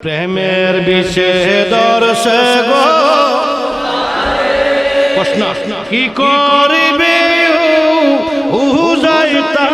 প্রেমের বিশেষ দর্শে গো প্রশ্ন কি করবে? উহু যাই তার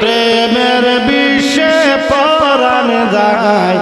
প্রেমের বিষে পরাণ যায়।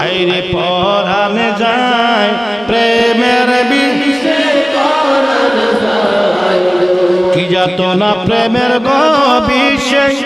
আইরে পরাণ যায়। প্রেমের বিষে কি যাত না প্রেমের গো বিশেষ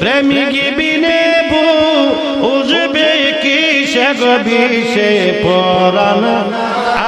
প্রেমিক বিনে বুঝবে কি সে গো বিষে? পরাণ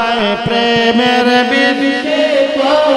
আয় প্রেমের বিশে আইরে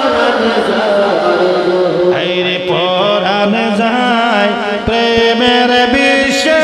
প্রেমের বিষে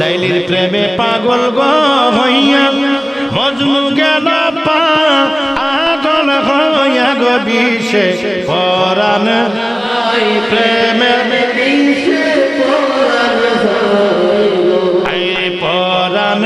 লাইলির প্রেমে পাগল গো হইয়া, মজনু গেল পা, আগল হইয়া গো বিষে, পরাণ প্রেমের পরাণ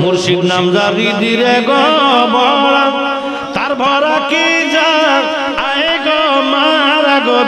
মুর্শিদ নাম জারি দিরে গো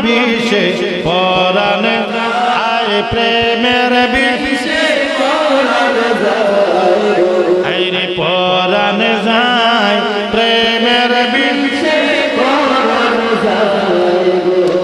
বিষে পরাণ। আয় প্রেমের বিষে পরাণ যায়। প্রেমের বিষে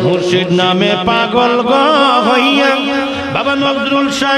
মুর্শিদ নামে পাগল গো হইয়া, বাবা নজরুল শাহ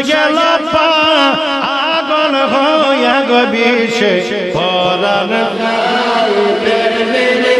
আগল হইয়া গো বিষে পরাণ আইরে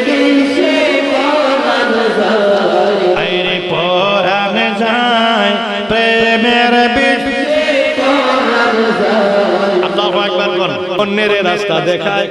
অন্যের রাস্তা দেখায়,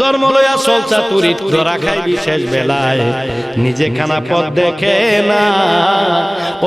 ধর্ম লইয়া চলছা, তুরি ধরা খাই বিশেষ বেলায়। নিজে খানা পথ দেখে না,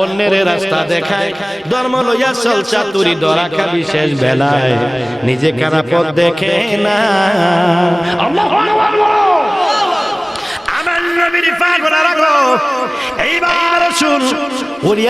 অন্যের রাস্তা দেখায়, ধর্ম লইয়া চলছা, তুরি ধরা খা বিশেষ বেলায়। নিজে খানা পথ দেখে না। এইবার শুন ওরি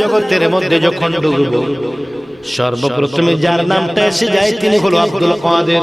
জগতের মধ্যে যখন ডুববো সর্বপ্রথমে যার নামটা এসে যায় তিনি হলো আব্দুল কাদের।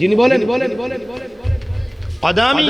যিনি বলেন কদামি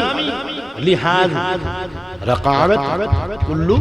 লিহাজ রাকাবত কুল্লু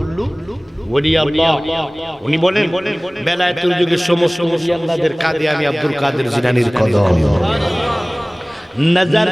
ওলি আল্লাহ উনি বলেন বেলায়েতুল যুগের সমস্ত ওলি আল্লাহদের কাঁধে আমি আব্দুল কাদের জিলানীর কদম। নজর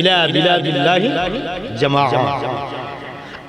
ইলা বিলাদিল্লাহি জামাআ।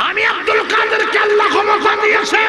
আমি আব্দুল কাদেরকে আল্লাহ ক্ষমতা দিয়েছে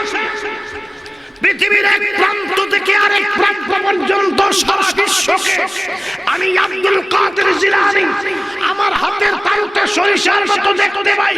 পৃথিবীর এক প্রান্ত থেকে আরেক প্রান্ত পর্যন্ত আমি আব্দুল কাদের জিলানি, আমার হাতের তালুতে সরিষার মতো দেখতে পাই,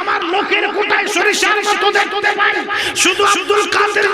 আমার মুখের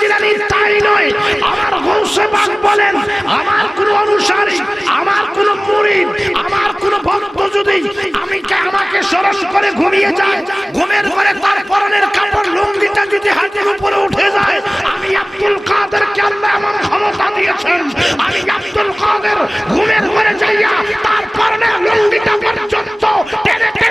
জিলানি তাই নয়, আমার গৌসে বাগ বলেন, আমার কোন অনুসারী, আমার কোন মুরিদ, আমার কোন ভক্ত যদি আমি কে আমাকে স্মরণ করে ঘুমিয়ে যায়, ঘুমের পরে তার পরনের কাপড় লুঙ্গিটা যদি হাতের উপরে উঠে যায়, আমি আব্দুল কাদেরকে আল্লাহ এমন ক্ষমতা দিয়েছেন, আমি আব্দুল কাদের ঘুমের পরে যাইয়া তার পরনের লুঙ্গিটা পর্যন্ত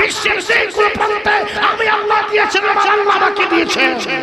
বিশ্বের সেই কোন প্রান্তে আমি আল্লাহ দিয়েছেন আমার আল্লাহ আমাকে দিয়েছেন আমার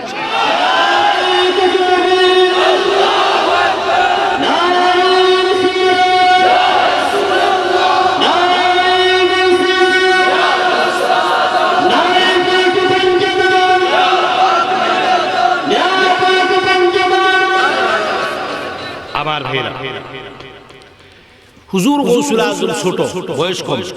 হুজুর গৌসুল আজম ছোট বয়স কম।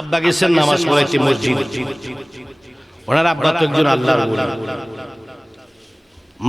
আব্বা গেছেন নামাজ পড়াইতে মসজিদ। ওনার আব্বা তো একজন আল্লাহর ওলি।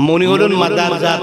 মনি হলেন মাদার জাত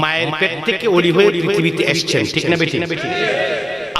মায়ের পেট থেকে ওলি হয়ে পৃথিবীতে এসছেন ঠিক না বেঠিক?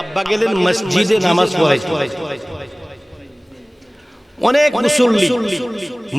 আব্বা গেলেন মসজিদে নামাজ পড়াইতে। অনেক মুসল্লি।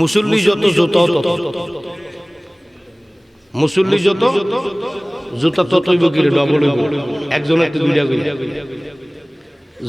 মুসল্লি যত যত তত। মুসল্লি যত জুতা ততই বকিরে ডবল একজনের তো দুইটা করে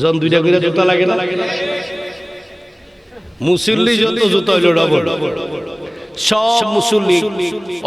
জন দুইটা করে জুতা লাগে না। মুসল্লি যত জুতা হইল ডবল। সব মুসল্লি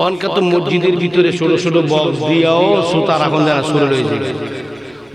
অনকা তো মসজিদের ভিতরে ছোট ছোট বক্স দিয়াও সুতার এখন যারা সরে রয়েছে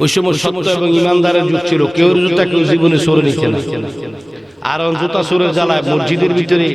ওই সময় সত্য এবং ইমানদারের যুগ ছিল, কেউ জুতা কেউ জীবনে সরে নিচ্ছে না। আর জুতা সরে জ্বালায় মসজিদের ভিতরে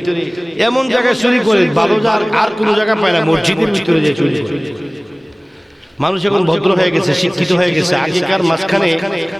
এমন জায়গায় চুরি করে যার আর কোনো জায়গা পায় না, মসজিদের ভিতরে যে চুরি করে। মানুষ এখন ভদ্র হয়ে গেছে শিক্ষিত হয়ে গেছে। আগেকার মাঝখানে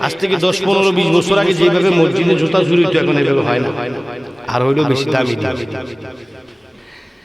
আজ থেকে দশ পনেরো বিশ বছর আগে যেভাবে মসজিদে জুতা হতো এখন এভাবে হয় না। আর হইলেও বেশি দামি দামি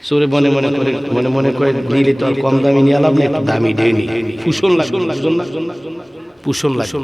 সরে মনে মনে করে মনে মনে করে নিলে তো আর কম দামি নিয়ে আলাম না। একটু দামি নি পুষণ লাগে পুষণ লাগে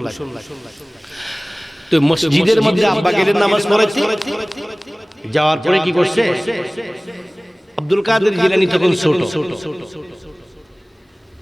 তো মসজিদের মধ্যে আব্বা গেলেন নামাজ পড়াইছে যাওয়ার পরে কি করছে? আব্দুল কাদের জিলানি তখন ছোট।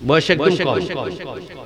বয়স একদম কম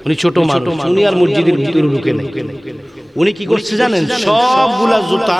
উনি ছোট মানুষ উনি আর মসজিদের ভিতরে ঢুকে নেই উনি কি করছে জানেন সবগুলা জুতা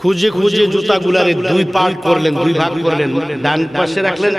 খুঁজে খুঁজে জুতা গুলারে দুই পার্ট করলেন দুই ভাগ করলেন ডান পাশে রাখলেন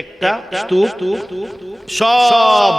একটা স্তূপ সব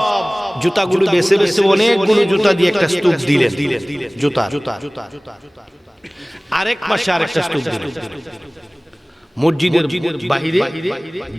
জুতাগুলো বেছে বেছে অনেকগুলো জুতা দিয়ে একটা স্তূপ দিলেন জুতা আরেক পাশে আরেকটা স্তূপ দিলেন মসজিদের বাহিরে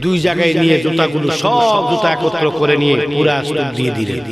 দুই জায়গায় নিয়ে জুতাগুলো সব জুতা একত্র করে নিয়ে পুরা স্তূপ দিয়ে দিলেন।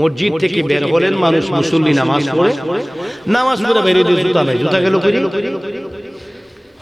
মসজিদ থেকে বের হলেন মানুষ মুসল্লি নামাজ পড়ে। নামাজ পড়ে বেরিয়ে দিয়ে জুতা নাই জুতা গেল করি।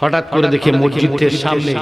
হঠাৎ করে দেখে মসজিদের সামনে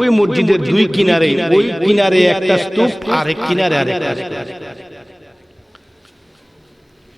ওই মসজিদের দুই কিনারে ওই কিনারে একটা স্তূপ আর এক কিনারে আরেকটা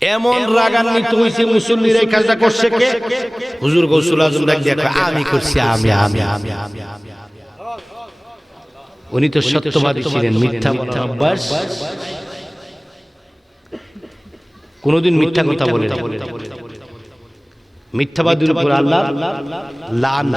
এমন রাগান্বিত হয়েছে মুসল্লিরা এই কাজটা করছে কে? হুজুর গৌসুল আজম ডাক দেখো আমি করছি আমি আমি আমি আমি আমি উনি তো সত্যবাদী ছিলেন মিথ্যা কথা অভ্যাস কোনোদিন মিথ্যা কথা বলে না মিথ্যাবাদীর উপর আল্লাহ লান।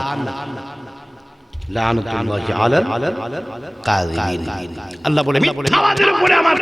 আল্লাহ বলে আমাদের উপরে আমার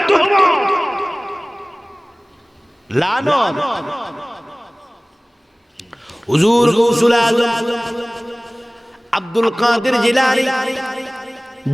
লানত। হুজুর গৌসুল আজম, আব্দুল কাদের জিলানী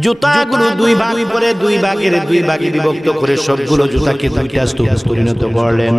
জুতাগুলো দুই ভাগ করে দুই ভাগের দুই ভাগে বিভক্ত করে সবগুলো জুতাকে দুইটা স্তূপে পরিণত করলেন।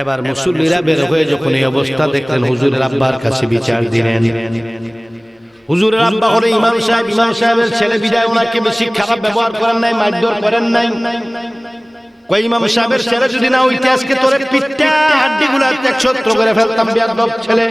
এবার মুসল্লিরা বের হয়ে যখন এই অবস্থা দেখলেন, হুজুরের আব্বার কাছে বিচার দিলেন। হুজুরের আব্বা হলে ইমাম সাহেব, ইমাম সাহেবের ছেলে বিদায়, ওনাকে বেশি খারাপ ব্যবহার করেন নাই, মারধর করেন নাই। কই ইমাম সাহেবের ছেলে যদি না হইতে আজকে তোরে পিঠটা হাড্ডিগুলো একছত্র করে ফেলতাম বিয়াদব ছেলে।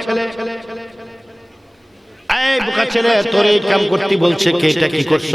এই বোকা ছেলে তোর এই কাম করতে বলছে কে এটা কি করছ?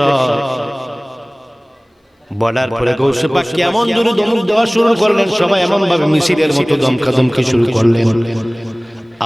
বলার পরে গৌসে পাক কেমন জোরে দমক দেওয়া শুরু করলেন সবাই এমন ভাবে মিছিলের মতো দমকা দমকি শুরু করলেন।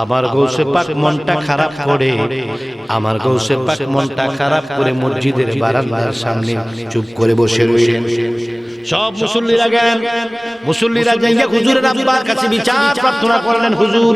আমার গৌসে পাক মনটা খারাপ করে আমার গৌসে পাক মনটা খারাপ করে মসজিদের বারান্দার সামনে চুপ করে বসে রইলেন। সব মুসল্লিরা গেলেন। মুসল্লিরা যাইয়া হুজুরের আব্বার কাছে বিচার প্রার্থনা করলেন, হুজুর,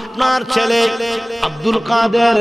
আপনার ছেলে আব্দুল কাদের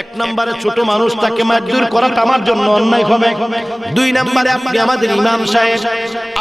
এক নম্বরে ছোট মানুষ, তাকে মারধর করাটা আমার জন্য অন্যায় হবে। দুই নম্বরে আপনি আমাদের ইমাম সাহেব,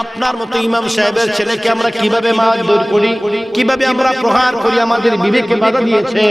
আপনার মতো ইমাম সাহেবের ছেলেকে আমরা কীভাবে মারধর করি, কীভাবে আমরা প্রহার করি, আমাদের বিবেকে বাধা দিয়েছে?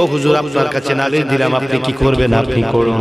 ও হুজুর, আপনার কাছে নালিশ দিলাম, আপনি কি করবেন? আপনি করুন।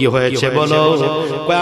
কি হয়েছে বলো?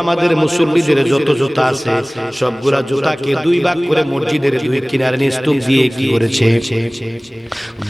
আমাদের মুসল্লিদের যত জুতা আছে, সবগুলা জুতাকে দুই ভাগ করে মসজিদের দুই কিনারে নিয়ে স্তূপ দিয়ে কি করেছে?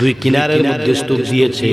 দুই কিনারের মধ্যে স্তূপ দিয়েছে।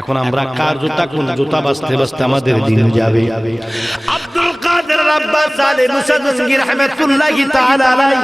এখন আমরা কার জুতা কোন জুতা বাঁচতে বাঁচতে আমাদের দিন যাবে? আব্বাস তাআলা আলাই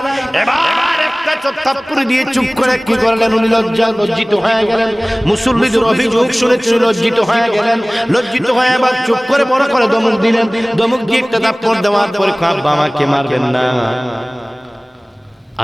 এবার একটা দিয়ে চুপ করে কি করলেন? উনি লজ্জা, লজ্জিত হয়ে গেলেন। মুসল্লিদের অভিযোগ শুনে তিনি লজ্জিত হয়ে গেলেন। লজ্জিত হয়ে আবার চুপ করে বড় করে দমক দিলেন। দমক দিয়ে একটা থাপ্পড় দেওয়ার পরে আব্বা, আমাকে মারবেন না।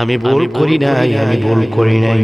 আমি ভুল করি নাই, আমি ভুল করি নাই।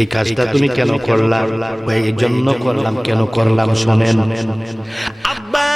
এই কাজটা তুমি কেন করলাম এই জন্য করলাম, কেন করলাম শোনেন। আব্বা,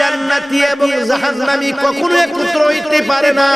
জান্নাতি এবং জাহান্নামি কখনো একত্র হইতে পারে না।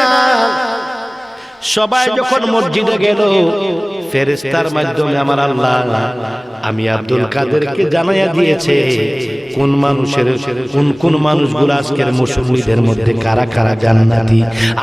সবাই যখন মসজিদে গেল ফেরেস্তার মাধ্যমে আমার আল্লাহ আমি আব্দুল কাদেরকে জানাইয়া দিয়েছে কোন মানুষের কোন কোন মানুষগুলো আজকের মুসল্লিদের মধ্যে কারা কারা জান্নাতি?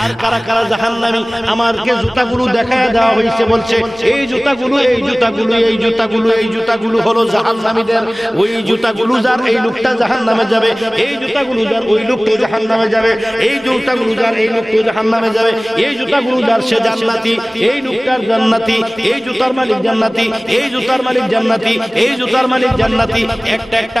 আর কারা কারা জাহান্নামী? আমারকে জুতাগুলো দেখায় দেওয়া হয়েছে বলছে এই জুতাগুলো এই জুতাগুলো এই জুতাগুলো এই জুতাগুলো হলো জাহান্নামীদের। ওই জুতাগুলো যার এই লোকটা জাহান্নামে যাবে এই জুতাগুলো যার ওই লোকটা জাহান্নামে যাবে এই জুতাগুলো যার এই লোকটা জাহান্নামে যাবে এই জুতাগুলো যার সে জান্নাতি এই লোকটার জান্নাতি এই জুতার মালিক জান্নাতি, এই জুতার মালিক জান্নাতি, এই জুতার মালিক জান্নাতি। একটা একটা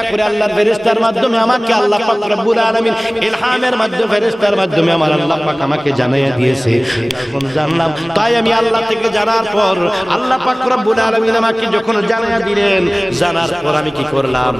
করে আল্লাহর ফেরেশতার মাধ্যমে আমাকে আল্লাহ পাক রব্বুল আলামিন ইলহামের মাধ্যমে, ফেরেশতার মাধ্যমে আমার আল্লাহ পাক আমাকে জানাইয়া দিয়েছে। তখন জানলাম, তাই আমি আল্লাহ থেকে জানার পর আল্লাহ পাক রব্বুল আলামিন আমাকে যখন জানাইয়া দিলেন, জানার পর আমি কি করলাম?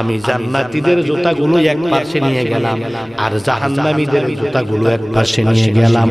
আমি জান্নাতীদের জুতাগুলো এক পাশে নিয়ে গেলাম আর জাহান্নামীদের জুতাগুলো এক পাশে নিয়ে গেলাম।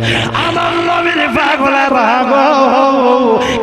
আমার নবীর পাগলের রাগ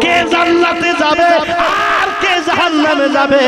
কে জান্নাতে যাবে? আর কে জাহান্নামে যাবে?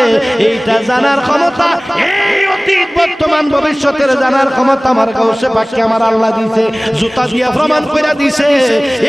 এইটা জানার ক্ষমতা, এই অতীত বর্তমান ভবিষ্যতের জানার ক্ষমতা আমার কাউসে পাককে আমার আল্লাহ দিছে। জুতা দিয়া প্রমাণ করে দিছে,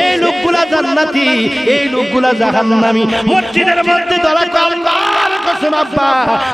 এই লোকগুলা জান্নাতি, এই লোকগুলা জাহান্নামী। মসজিদের মধ্যে ধরা আল্লাহর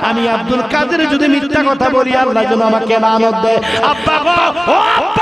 আমি আব্দুল কাদের যদি মিথ্যা কথা বলি, আল্লাহ যেন আমাকে লানত দেয়। আব্বা ও আব্বা!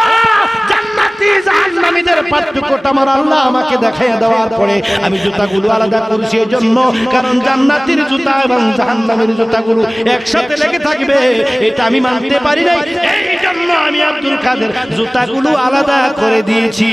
জাহান্নামীদের পার্থক্যটা আমার আল্লাহ আমাকে দেখাইয়া দেওয়ার পরে আমি জুতাগুলো আলাদা করছি এই জন্য কারণ জান্নাতির জুতা এবং জাহান্নামের জুতাগুলো একসাথে লেগে থাকবে এটা আমি মানতে পারি নাই। এই জন্য আমি আব্দুল কাদের জুতাগুলো আলাদা করে দিয়েছি।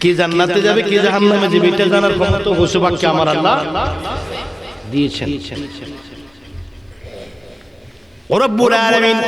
কে জান্নাতে যাবে কে জাহান্নামে যাবে এটা জানার ক্ষমতা পশুপাককে আমার আল্লাহ দিয়েছেন। ও রব্বুল আলামিন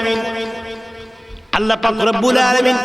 আল্লাহ পাক রব্বুল আলামিন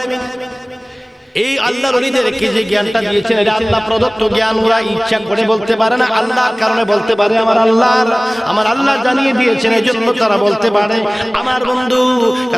এই আল্লাহ রলিদেরকে যে জ্ঞানটা দিয়েছেন, এটা আল্লাহ প্রদত্ত জ্ঞান, ওরা ইচ্ছা করে বলতে পারে না, আল্লাহর কারণে বলতে পারে, আমার আল্লাহর, আমার আল্লাহ জানিয়ে দিয়েছেন এই জন্য তারা বলতে পারে। আমার বন্ধু,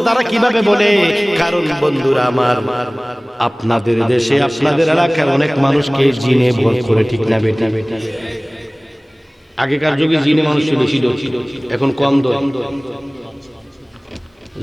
তারা কীভাবে বলে? কারণ বন্ধুরা আমার, আপনাদের দেশে, আপনাদের এলাকার অনেক মানুষকে জিনে ভর করে ঠিক না বেটা আগেকার যুগে জিনে মানুষের বেশি দোষ এখন কম দোষ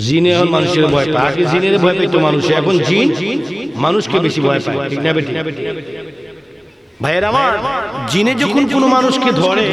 জিনে এখন মানুষের ভয় পায়। আগে জিনের ভয় পেত মানুষ এখন জিন মানুষকে বেশি ভয় পায়। ঠিক না বেটি ভাইয়ের আমার জিনে যখন কোনো মানুষকে ধরে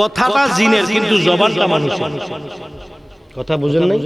কথাটা জিনের কিন্তু জবানটা মানুষের। কথা বুঝেন নাই?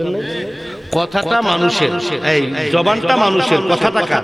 কথাটা মানুষের। এই জবানটা মানুষের। কথাটা কার?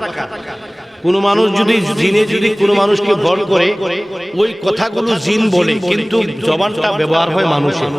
কোন মানুষ যদি জিনে যদি কোনো মানুষকে ভর করে ওই কথাগুলো জিন বলে কিন্তু জবানটা ব্যবহার হয় মানুষের।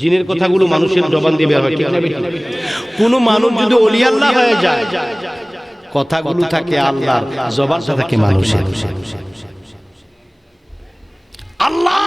জিনের কথাগুলো মানুষের জবান দিয়ে বের হয় ঠিক না কোনো মানুষ যদি অলি আল্লাহ হয়ে যায় কথাগুলো থাকে আল্লাহর জবানটা থাকে মানুষের। আল্লাহ!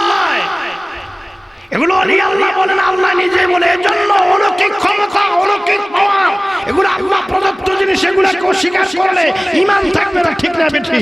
এগুলো অলি আল্লাহ বলেন আল্লাহ নিজে বলে এজন্য অলৌকিক ক্ষমতা অলৌকিক পাওয়ার এগুলো আল্লাহ প্রদত্ত জিনিস এগুলোকে অস্বীকার করলে ইমান থাকবে না ঠিক না বেঠি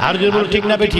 আর যদি বলো ঠিক না বেঠি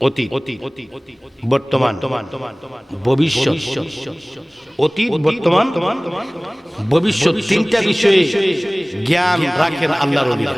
অতীত বর্তমান ভবিষ্যৎ অতীত বর্তমান ভবিষ্যৎ তিনটা বিষয়ে জ্ঞান রাখেন আল্লাহর ওলিরা।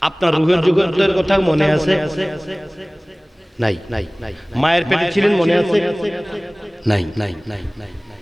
আপনার রুহের যুগের কথা মনে আছে? নাই। নাই মায়ের পেটে ছিলেন মনে আছে? নাই নাই নাই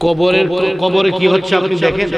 কবরের কবরে কি হচ্ছে আপনি দেখেন।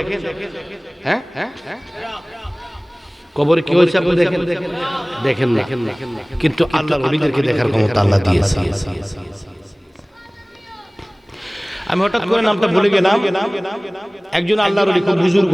হ্যাঁ? হ্যাঁ? কবরে কি হচ্ছে আপনি দেখেন? দেখেন? না। কিন্তু আল্লাহ নবীদেরকে দেখার ক্ষমতা আল্লাহ দিয়েছে। আমি হঠাৎ করে নামটা ভুলে গেলাম। একজন আল্লাহর খুব বুজুর্গ।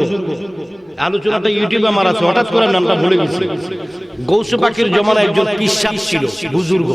আলোচনাটা ইউটিউবে আমার আছে। হঠাৎ করে নামটা ভুলে গেছি। গৌসু পাখির জমানা একজন পিসাব ছিল। বুজুর্গ।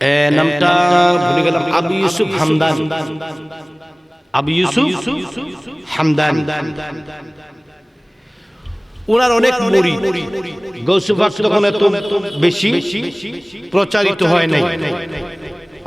এ, নামটা ভুলে গেলাম। আবু ইউসুফ হামদান। আবু ইউসুফ হামদান। ওনার অনেক মুড়ি। গৌসুফাক তখন এত বেশি প্রচারিত হয় নাই।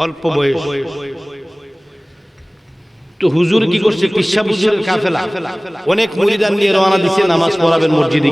অল্প বয়স। তো হুজুর কি করছে? হুজুরের কাফেলা। অনেক মুরিদান নিয়ে রওনা দিছে নামাজ পড়াবেন মসজিদে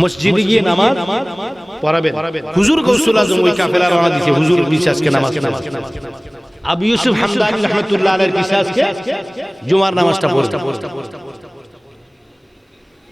মসজিদে গিয়ে নামাজ পড়াবেন। হুজুর গৌসুল আজম ওই কাফেলা রওনা দিছে। হুজুর বিশ্বাসকে নামাজ। নামাজ। আবু ইউসুফ হামদানি রহমতুল্লাহ আলাইহির বিশ্বাসকে জুমার নামাজটা পড়তে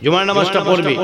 জুমার নামাজটা পড়বে।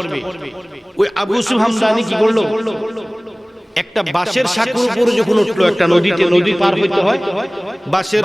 ওই আবু ইউসুফ হামদানি কি করল? একটা বাঁশের সাঁকুর উপরে যখন উঠল, একটা নদীতে নদী পার হইতে হয়, বাঁশের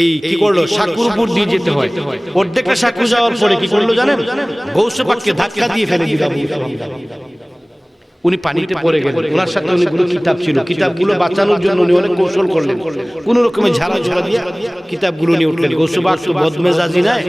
এই কি করল? সাঁকুর উপর দিয়ে যেতে হয়। অর্ধেকটা সাঁকু যাওয়ার পরে কি করল জানেন? গৌসে পাককে ধাক্কা দিয়ে ফেলে দিল আবু সুফিয়ান। উনি পানিতে পড়ে গেলেন। ওনার সাথে অনেকগুলো কিতাব ছিল। কিতাবগুলো বাঁচানোর জন্য উনি অনেক কৌশল করলেন। কোন রকমের ঝাড়া ঝাড়া দিয়ে কিতাবগুলো নিয়ে উঠলেন। গৌসুবাগ তো বদমেজাজি নাই।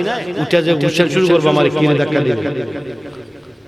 উঠে যে ঘুষাল শুরু করব আমার কিনে ধাক্কা দিয়ে।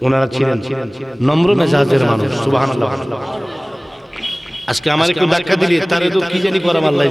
ওনারা ছিলেন নম্র মেজাজের মানুষ। সুবাহ আজকে আমার একটু ধাক্কা দিলে তারে তো কি জানি করাম আল্লাহ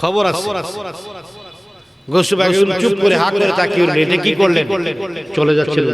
খবর আছে। চুপ করে হাত করে তাকিয়ে উঠলেন এটা কি করলেন? চলে যাচ্ছেন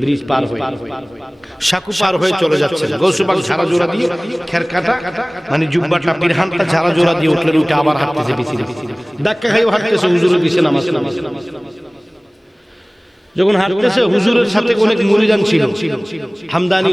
ব্রিজ পার হয়ে। সাকু পার হয়ে চলে যাচ্ছেন। গৌসুবাগ ঝাড়া জোড়া দিয়ে খেরকাটা মানে জুব্বাটা পিরহানটা ঝাড়া জোড়া দিয়ে উঠলেন উঠে আবার হাঁটতেছে পিছিয়ে ধাক্কা খাইও হাঁটতেছে হুজুরের পিছিয়ে নামাজ। নামাজ যখন হাঁটতেছে হুজুরের সাথে অনেক মুরিদান ছিল। হামদানি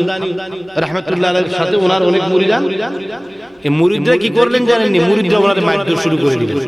রহমতুল্লাহ সাথে ওনার অনেক মুরিদান। এই মুরিদরা কি করলেন জানেননি? মুরিদরা ওনার মারধর শুরু করে দিলেন।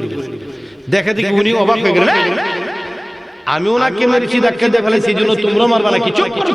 দেখে দেখি উনি অবাক হয়ে গেলেন। "এই, আমি ওনাকে মেরেছি ধাক্কা দিয়ে ফেলেছি জন্য তোমরা মারবা নাকি চুপ করো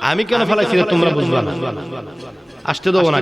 আমি কেন ফেলাইছি না। তোমরা বুঝবা না। আসতে দেবো না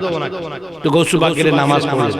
তো গৌসু নামাজ পড়লেন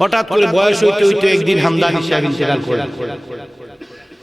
হঠাৎ করে বয়স হইতে হইতে একদিন হামদানি সাহেব ইন্তেকাল করলেন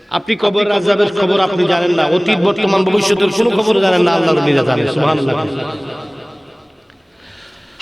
আপনি কবর রাজাবের খবর আপনি জানেন না অতীত বর্তমান ভবিষ্যতের কোনো খবর জানেন না আল্লাহর নিজা জানেন সুবহানাল্লাহ।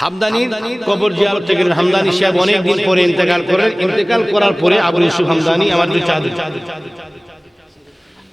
হামদানি কবর জিয়ারত গেলেন হামদানি সাহেব অনেক দিন পরে ইন্তেকাল করেন। ইন্তেকাল করার পরে আবু ইউসুফ হামদানি আমার দুই চাঁদ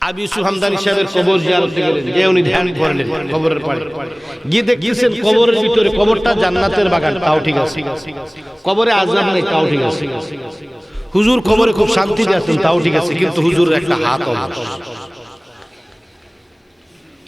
আবু ইউসুফ হামদানি সাহেবের কবর জিয়ারত গেলেন যে উনি ধ্যান করলেন কবরের পাড়ে। গিয়ে দেখছেন কবরের ভিতরে কবরটা জান্নাতের বাগান। তাও ঠিক আছে। কবরে আজাব নেই তাও ঠিক আছে। হুজুর কবরে খুব শান্তি আছেন তাও ঠিক আছে। কিন্তু হুজুরের একটা হাত অবশ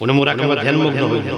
উনি মোরাকাবা ধ্যানমগ্ন হইলেন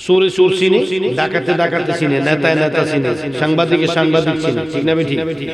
সুরে সুর চিনি ডাকাতে ডাকাতে চিনে নেতায় নেতা চিনে সাংবাদিকে সাংবাদিক চিনে ঠিক না ঠিক?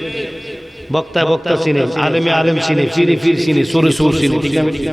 বক্তা বক্তা চিনে আলেমে আলেম চিনে ফিরে ফির চিনে সুরে সুর চিনে ঠিক না ঠিক?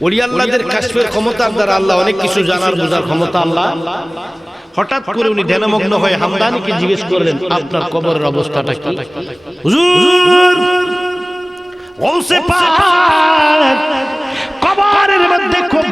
ওলি আল্লাহদের কাশফের ক্ষমতার দ্বারা আল্লাহ অনেক কিছু জানার বোঝার ক্ষমতা আল্লাহ। হঠাৎ করে উনি ধ্যানমগ্ন হয়ে হামদানিকে জিজ্ঞেস করলেন আপনার কবরের অবস্থাটা কি? হুজুর!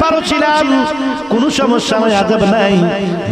ভালো ছিলাম কোনো সমস্যা নয় আজাব নাই।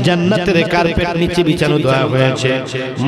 জান্নাতের কার্পেট নিচে বিছানো দেওয়া হয়েছে।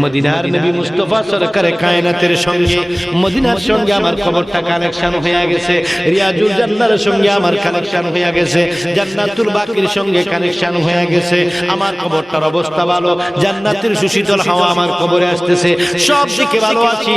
মদিনার নবী মুস্তাফা সরকারে কায়নাতের সঙ্গে, মদিনার সঙ্গে আমার খবরটা কানেকশন হয়ে গেছে। রিয়াজুল জান্নাতের সঙ্গে আমার কানেকশন হয়ে গেছে। জান্নাতুল বাকির সঙ্গে কানেকশন হয়ে গেছে। আমার খবরটার অবস্থা ভালো। জান্নাতের সুশীতল হাওয়া আমার কবরে আসতেছে। সব দিকে ভালো আছি।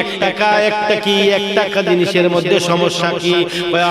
এক টাকা একটা কি এক টাকা জিনিসের মধ্যে সমস্যা কি?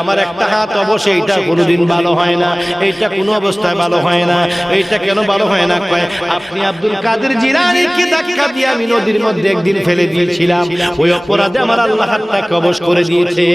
আমার একটা হাত অবশ্যই এটা কোনোদিন ভালো হয় না, এইটা কোনো অবস্থায় ভালো হয় না, এইটা কেন ভালো হয় না কয়? আপনি আব্দুল কাদের জিলানিকে ধাক্কা দিয়ে আমি নদীর মধ্যে একদিন ফেলে দিয়েছিলাম, ওই অপরাধে আমার আল্লাহ হাতটা কবশ করে দিয়েছে।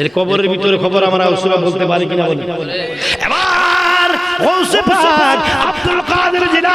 এর কবরের ভিতরে খবর আমরা বলতে পারি কিনা বলি এবার আব্দুল কাদের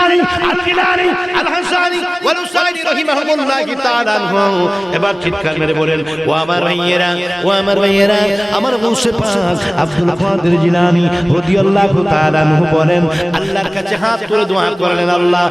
এবার চিৎকার মেরে বলেন, ও আমার ভাইয়েরা, ও আমার ভাইয়েরা, আমার পাক আব্দুল কাদের জিলানী রাদিয়াল্লাহু তাআলা আনহু বলেন, আল্লাহর কাছে হাত তুলে দোয়া করলেন আল্লাহ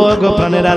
ও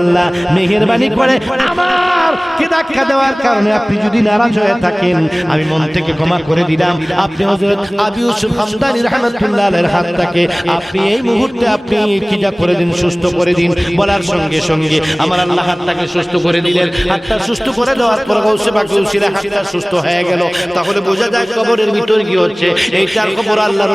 আল্লাহ, মেহেরবানি করে আমার ধাক্কা দেওয়ার কারণে আপনি যদি নারাজ হয়ে থাকেন, আমি মন থেকে ক্ষমা করে দিলাম। আপনি হযরত আবু ইউসুফ হামদানি রাহমাতুল্লাহ আলাইহির আপনি এই মুহূর্তে আপনি কিজা করে দিন, সুস্থ করে দিন, বলার সঙ্গে সঙ্গে। আমার আল্লাহ হাতটাকে সুস্থ করে দিলেন। হাতটা সুস্থ করে দেওয়ার পর গৌসে বা গৌসিরা হাতটা সুস্থ হয়ে গেল। তাহলে বোঝা যায় কবরের ভিতর কি হচ্ছে। এইটার খবর আল্লাহর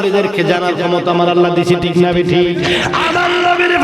ওলিদেরকে জানার ক্ষমতা আমার আল্লাহ দিছে, ঠিক না ঠিক? আমার নবীর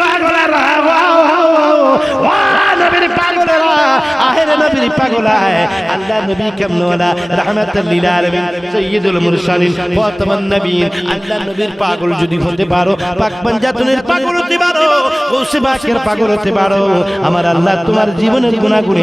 আমার আল্লাহ তোমার জীবনের করে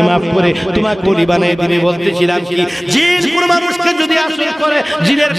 বানিয়ে দিবে। বলতেছিলাম কি মানুষকে যদি জিনের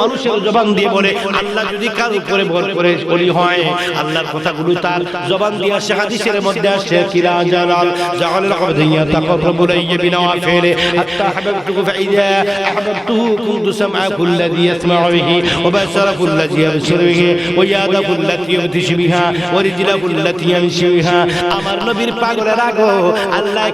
মানুষের জবান দিয়ে বলে, আল্লাহ যদি কার উপরে বল করে বলি হয়, আল্লাহর কথাগুলো তার জবান দিয়ে আসে হাদিস হাদিসের মধ্যে আসছে কিলা জালাল জালাল আবদিয়া তাকাররাবু ইলাইয়া বিনওয়াফিল হাত্তা হাবাবতুহু ফাইদা আহবাবতুহু কুনতু সামআহু الذي يسمع به وبصره الذي يبصر به ويده التي يبطش بها ورجله التي يمشي بها আমার নবীর পাগলের আগো আল্লাহ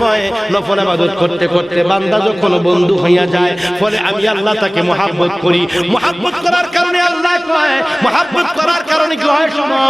কয় নফল ইবাদত করতে করতে বান্দা যখন বন্ধু হইয়া যায় ফলে আমি আল্লাহ তাকে মহাব্বত করি মহাব্বত করার কারণে আল্লাহ কয় মহাব্বত করার কারণে কি হয় শোনো?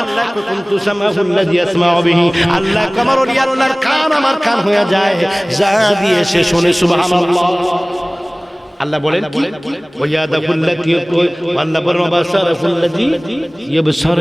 আল্লাহ কুনতু সামাহুল্লাযী ইয়াসমাউ বিহি। আল্লাহ কামার ওলি আল্লাহর কান আমার কান হয়ে যায়। যা দিয়ে সে শুনে, সুবহানাল্লাহ। আল্লাহ বলেন কি? ওয়াদাকুল্লাতি আল্লাহ বলেন। বাসারাকুল্লাতি ইবসার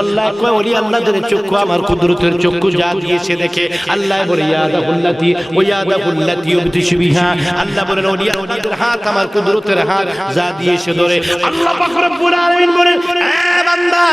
আল্লাহ কয় ওলি আল্লাহদের চক্ষু আমার কুদরতের চক্ষু যা দিয়েছে দেখে। আল্লাহ বলে ইয়াদাকুল্লাতি ওয়াদাকুল্লাতি ইবতিশু বিহা। আল্লাহ বলেন ওলি আল্লাহদের হাত আমার কুদরতের হাত যা দিয়েছে ধরে। আল্লাহ পাক রব্বুল আলামিন বলেন এ বান্দা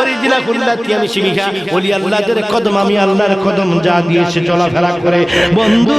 ওরিজিলাকুল্লাতি আমি শিবিহা ওলি আল্লাহদের কদম আমি আল্লাহর কদম যা দিয়েছে চলাফেরা করে। বন্ধু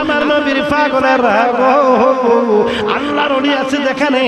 আমার নবীর পাগলের আল্লাহর আছে যেখানে?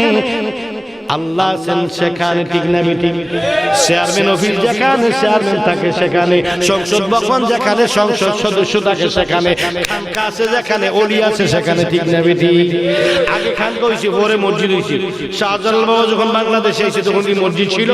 আল্লাহ আছেন সেখানে, ঠিক চেয়ারম্যান অফিস যেখানে চেয়ারম্যান থাকে সেখানে, সংসদ ভবন যেখানে, সংসদ সদস্য থাকে সেখানে, খানকা আছে যেখানে আছে সেখানে, ঠিক আগে খানকা হয়েছে পরে মসজিদ হয়েছে শাহজালাল বাবা যখন বাংলাদেশে এসে তখন কি মসজিদ ছিল?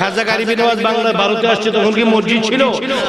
খাজা গারিবি নওয়াজ বাংলা ভারতে আসছে, তখন কি মসজিদ ছিল?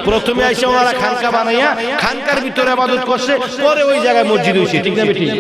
প্রথমে এসে ওনারা খানকা বানাইয়া, খানকার ভিতরে আবাদত করছে, পরে ওই জায়গায় মসজিদ হয়েছে ঠিক না ঠিক?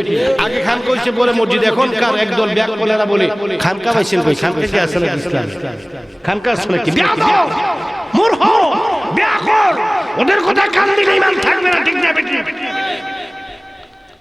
আগে খানকা হয়েছে পরে মসজিদ। এখনকার একদল ব্যাক কলেরা বলে খানকা পাইছেন কই? খানকা কি আছে নাকি ইসলাম? খানকা আছে নাকি? মূর্খ, বেয়াকল, ওদের কথা কান দিলে ইমান থাকবে না ঠিক না বেটি?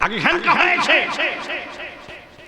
আগে খানকা হয়েছে।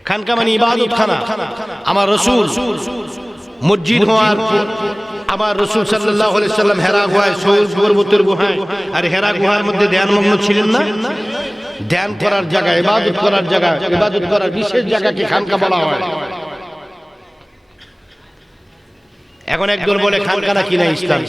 খানকা মানে ইবাদত খানা আমার রসুল মসজিদ হওয়ার আমার রসুল সাল্লাল্লাহু আলাইহি সাল্লাম হেরা গুহায় সৌর পর্বতের গুহায় আর হেরা গুহার মধ্যে ধ্যানমগ্ন ছিলেন না? ধ্যান করার জায়গা ইবাদত করার জায়গা ইবাদত করার বিশেষ জায়গাকে খানকা বলা হয়। এখন একজন বলে খানকা না কিনা ইসলাম?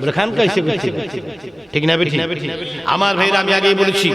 বলে খানকা করছে ঠিক না বেঠি আমার ভাইরা আমি আগেই বলেছি।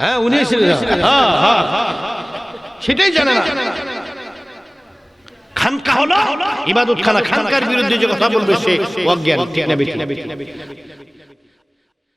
হ্যাঁ উনি এসেছিলেন হ্যাঁ হ্যাঁ সেটাই জানে না। খানকা হলো ইবাদত খানা। খানকার বিরুদ্ধে যে কথা বলবে সে অজ্ঞান। ঠিক না বেঠি